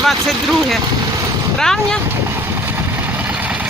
22 травня.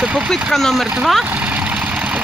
Це попитка номер 2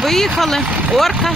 Виїхали. Орка.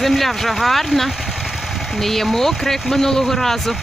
Земля вже гарна, не є мокра, як минулого разу.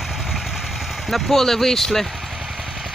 На поле вийшли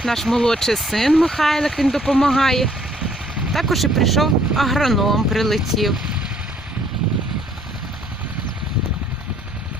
наш молодший син Михайлик, він допомагає. Також і прийшов агроном, прилетів.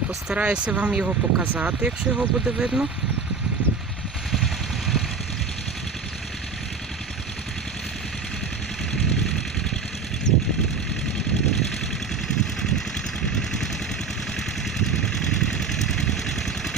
Постараюся вам його показати, якщо його буде видно.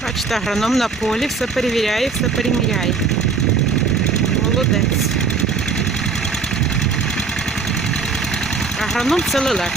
Бачите, агроном на полі все перевіряє, все переміряє. Молодець. Агроном це лелека.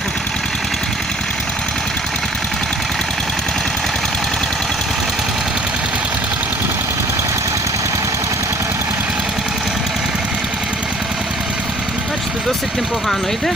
Бачите, досить непогано йде.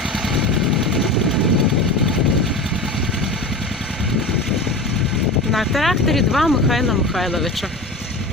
На тракторі два Михайла Михайловича.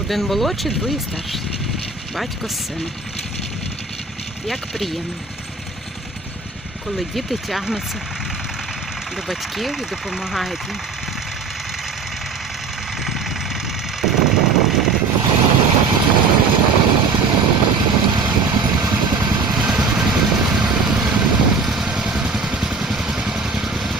Один молодший, другий старший. Батько з сином. Як приємно, коли діти тягнуться до батьків і допомагають їм.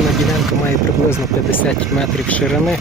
Дана ділянка має приблизно 50 метрів ширини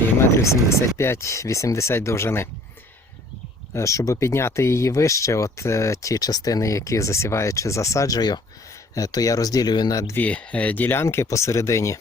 і метрів 75-80 довжини. Е, Щоб підняти її вище, от е, ті частини, які засіваю чи засаджую, е, то я розділюю на дві ділянки посередині.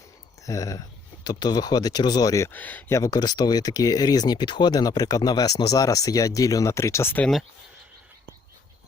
Тобто виходить розорію. Я використовую такі різні підходи. Наприклад, на весну зараз я ділю на три частини.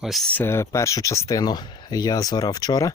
Ось першу частину я зорав вчора.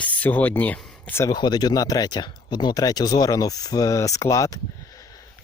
Сьогодні це виходить одна третя. Одну третю зорано в е, склад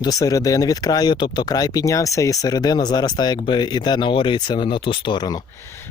до середини від краю, тобто край піднявся, і середина зараз так якби іде наорюється на- ту сторону.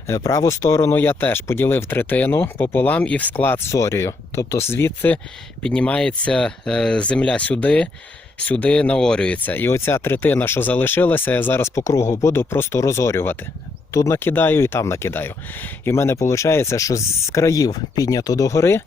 Е, Праву сторону я теж поділив третину пополам і в склад сорію. Тобто звідси піднімається е, земля сюди, сюди наорюється. І оця третина, що залишилася, я зараз по кругу буду просто розорювати. Тут накидаю і там накидаю. І в мене виходить, що з країв піднято догори,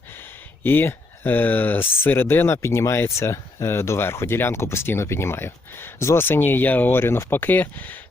і е, середина піднімається е, доверху. Ділянку постійно піднімаю. З осені я орю навпаки,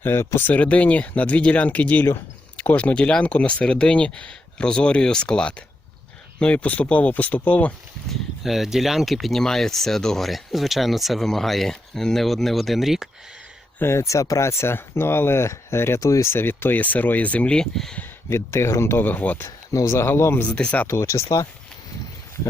е, посередині на дві ділянки ділю. Кожну ділянку на середині розорюю склад. Ну і поступово-поступово ділянки піднімаються догори. Звичайно, це вимагає не один рік ця праця, ну але рятуюся від тої сирої землі, від тих ґрунтових вод. Ну, загалом з 10 числа,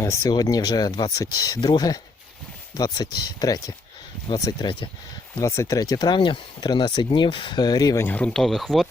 сьогодні вже 22, 23, 23, 23 травня, 13 днів, е, рівень ґрунтових вод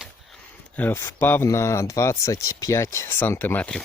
е, впав на 25 сантиметрів.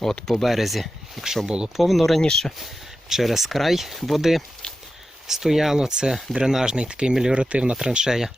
От по березі, якщо було повно раніше, через край води стояло, це дренажний такий меліоративна траншея.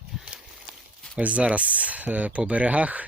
Ось зараз е, по берегах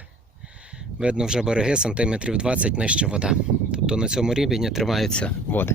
видно вже береги сантиметрів 20 нижче вода. Тобто на цьому рівні тримаються води.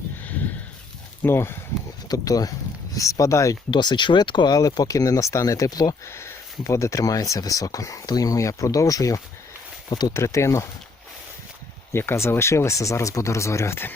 Ну, тобто спадають досить швидко, але поки не настане тепло, води тримаються високо. Тому я продовжую оту третину, яка залишилася, зараз буду розорювати.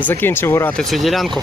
Закінчив урати цю ділянку.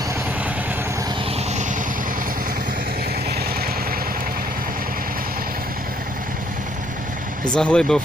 Заглибив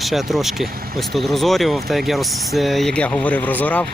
Ще трошки ось тут розорював, так як я роз, е, як я говорив, розорав.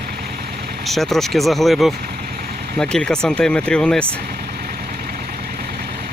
Ще трошки заглибив на кілька сантиметрів вниз.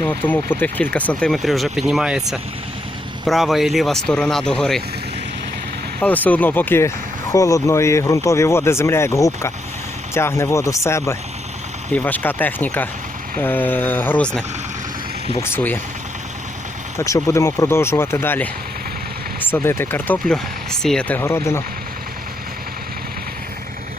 Ну, Тому по тих кілька сантиметрів вже піднімається права і ліва сторона догори. Але все одно, поки холодно і ґрунтові води, земля як губка, тягне воду в себе і важка техніка е- грузне буксує. Так що будемо продовжувати далі садити картоплю, сіяти городину.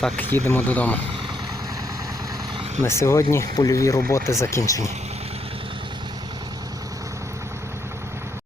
Так, їдемо додому. На сьогодні польові роботи закінчені.